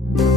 Hi,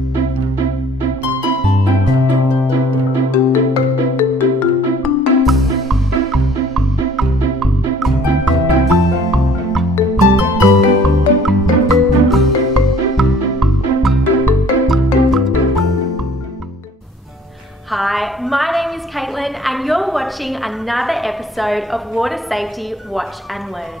Water Safety Watch and Learn.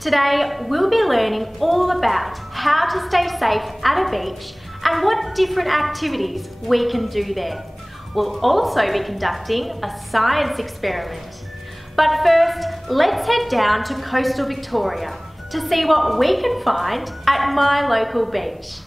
Today we'll be learning all about how to stay safe at a beach and what different activities we can do there. We'll also be conducting a science experiment. But first, let's head down to coastal Victoria to see what we can find at my local beach.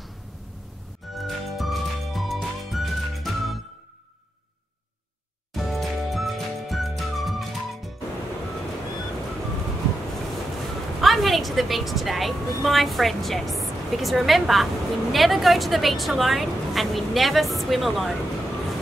To the beach today with my friend Jess because remember, we never go to the beach alone and we never swim alone.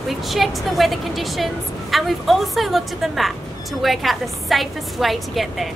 We've checked the weather conditions and we've also looked at the map to work out the safest way to get there.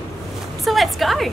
So let's go!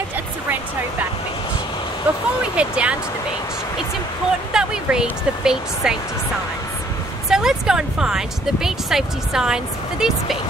Arrived at Sorrento Back Beach. Before we head down to the beach, it's important that we read the beach safety signs. So let's go and find the beach safety signs for this beach.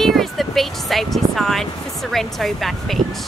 Here is the beach safety sign for Sorrento Back Beach.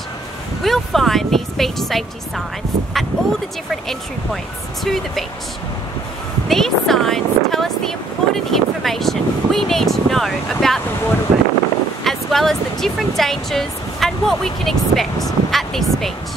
We'll find these beach safety signs at all the different entry points to the beach. These signs tell us the important information we need to know about the well as the different dangers and what we can expect at this beach.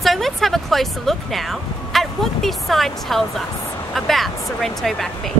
So let's have a closer look now at what this sign tells us about Sorrento Back Beach.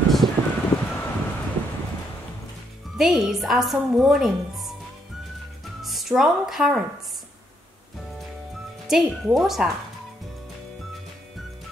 These are some warnings. Strong currents, deep water,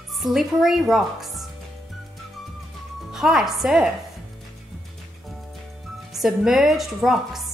slippery rocks, high surf, submerged rocks,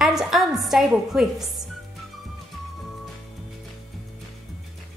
and unstable cliffs.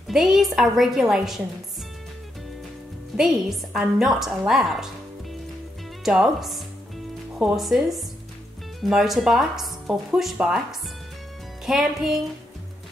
These are regulations. These are not allowed. Dogs, horses, motorbikes or push bikes, camping,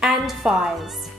and fires.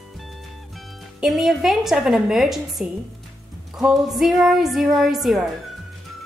In the event of an emergency, call 000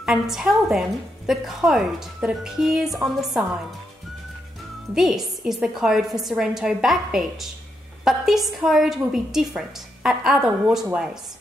and tell them the code that appears on the sign. This is the code for Sorrento Back Beach, but this code will be different at other waterways.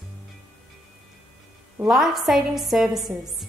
Life saving services.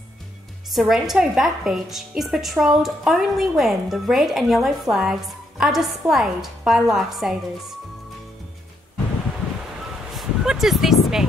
Sorrento Back Beach is patrolled only when the red and yellow flags are displayed by lifesavers. What does this mean?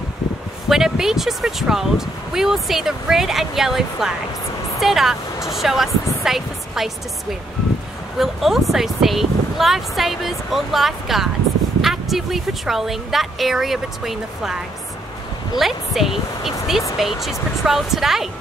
When a beach is patrolled, we will see the red and yellow flags set up to show us the safest place to swim. We'll also see lifesavers or lifeguards actively patrolling that area between the flags. Let's see if this beach is patrolled today.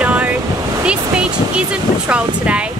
No, this beach isn't patrolled today.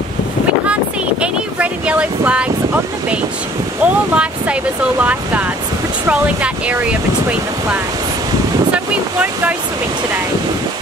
We can't see any red and yellow flags on the beach or lifesavers or lifeguards patrolling that area between the flags. So we won't go swimming today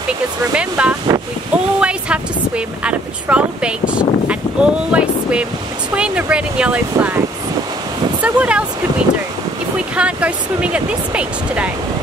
because remember, we always have to swim at a patrolled beach and always swim between the red and yellow flags. So what else could we do if we can't go swimming at this beach today?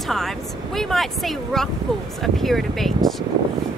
Sometimes we might see rock pools appear at a beach.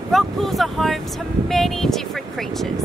Rock pools are home to many different creatures.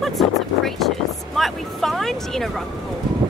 What sorts of creatures might we find in a rock pool?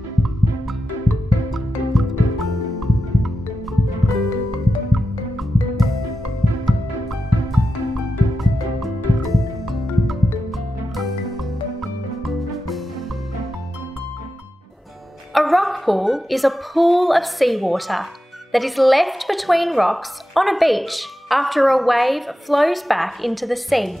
A rock pool is a pool of seawater that is left between rocks on a beach after a wave flows back into the sea.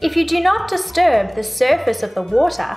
If you do not disturb the surface of the water,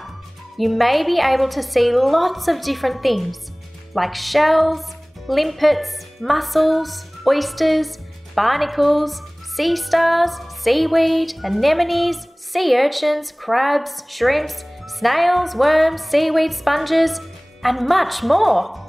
you may be able to see lots of different things like shells, limpets, mussels, oysters, barnacles, sea stars, seaweed, anemones, sea urchins, crabs, shrimps, snails, worms, seaweed sponges, and much more.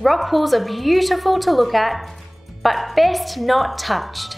Rock pools are beautiful to look at, but best not touched.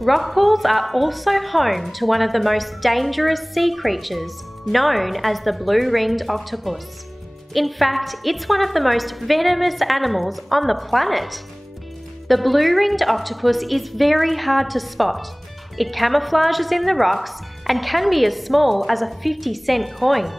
Rock pools are also home to one of the most dangerous sea creatures, known as the blue-ringed octopus. In fact, it's one of the most venomous animals on the planet. The blue-ringed octopus is very hard to spot. It camouflages in the rocks and can be as small as a 50 cent coin.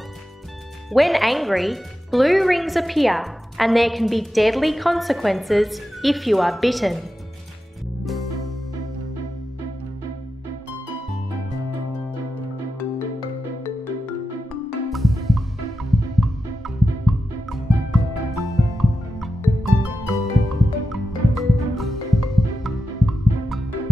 When angry, blue rings appear and there can be deadly consequences if you are bitten.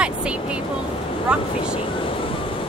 Might see people rock fishing.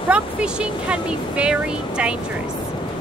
Rock fishing can be very dangerous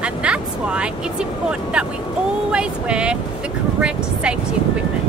and that's why it's important that we always wear the correct safety equipment.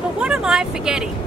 But what am I forgetting?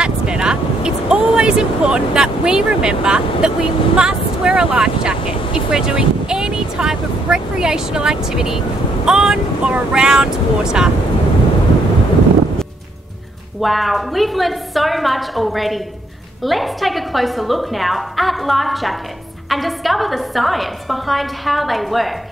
That's better. It's always important that we remember that we must wear a life jacket if we're doing any type of recreational activity on or around water. Wow, we've learned so much already. Let's take a closer look now at life jackets and discover the science behind how they work.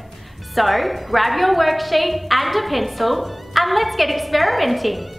So grab your worksheet and a pencil and let's get experimenting.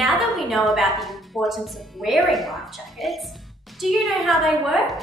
Now that we know about the importance of wearing life jackets, do you know how they work?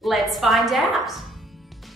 Let's find out.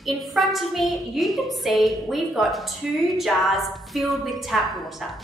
In front of me, you can see we've got two jars filled with tap water.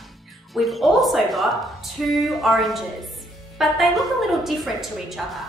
We've also got two oranges, but they look a little different to each other.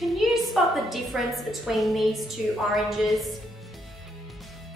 Can you spot the difference between these two oranges?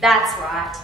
That's right.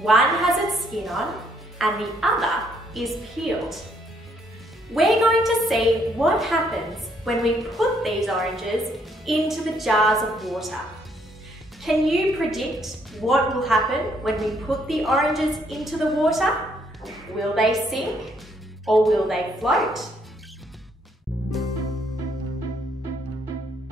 One has its skin on and the other is peeled. We're going to see what happens when we put these oranges into the jars of water. Can you predict what will happen when we put the oranges into the water? Will they sink or will they float?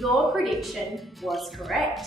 Your prediction was correct.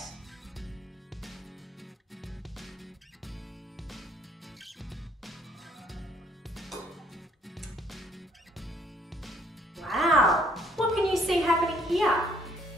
Wow, what can you see happening here?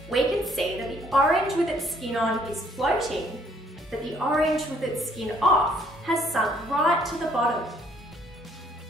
We can see that the orange with its skin on is floating, that the orange with its skin off has sunk right to the bottom.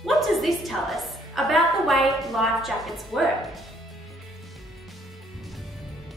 What does this tell us about the way life jackets work?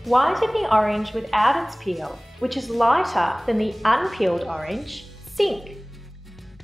Why did the orange without its peel, which is lighter than the unpeeled orange, sink?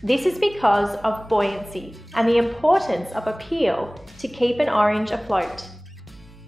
This is because of buoyancy and the importance of a peel to keep an orange afloat.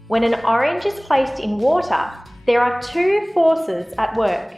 When an orange is placed in water, there are two forces at work.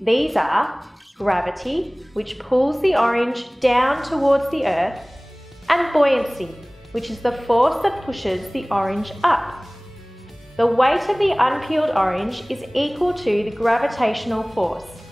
These are gravity, which pulls the orange down towards the earth, and buoyancy, which is the force that pushes the orange up. The weight of the unpeeled orange is equal to the gravitational force.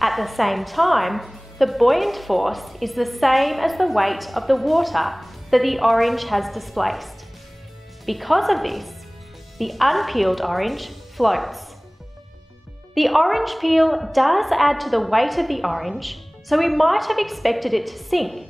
At the same time, the buoyant force is the same as the weight of the water that the orange has displaced. Because of this, the unpeeled orange floats. The orange peel does add to the weight of the orange, so we might have expected it to sink.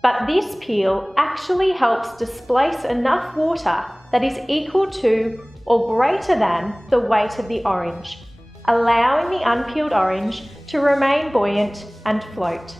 But this peel actually helps displace enough water that is equal to or greater than the weight of the orange, allowing the unpeeled orange to remain buoyant and float.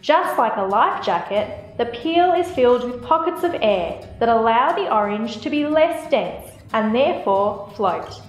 Just like a life jacket, the peel is filled with pockets of air that allow the orange to be less dense and therefore float.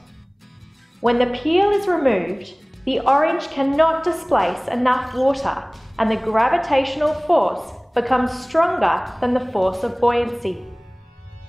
When the peel is removed, the orange cannot displace enough water and the gravitational force becomes stronger than the force of buoyancy.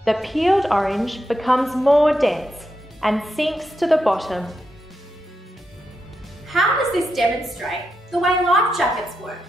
The peeled orange becomes more dense and sinks to the bottom how does this demonstrate the way life jackets work?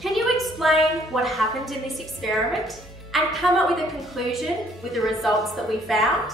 Can you explain what happened in this experiment and come up with a conclusion with the results that we found?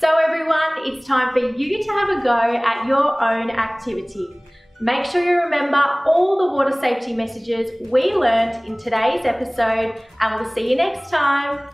So everyone, it's time for you to have a go at your own activity. Make sure you remember all the water safety messages we learned in today's episode and we'll see you next time.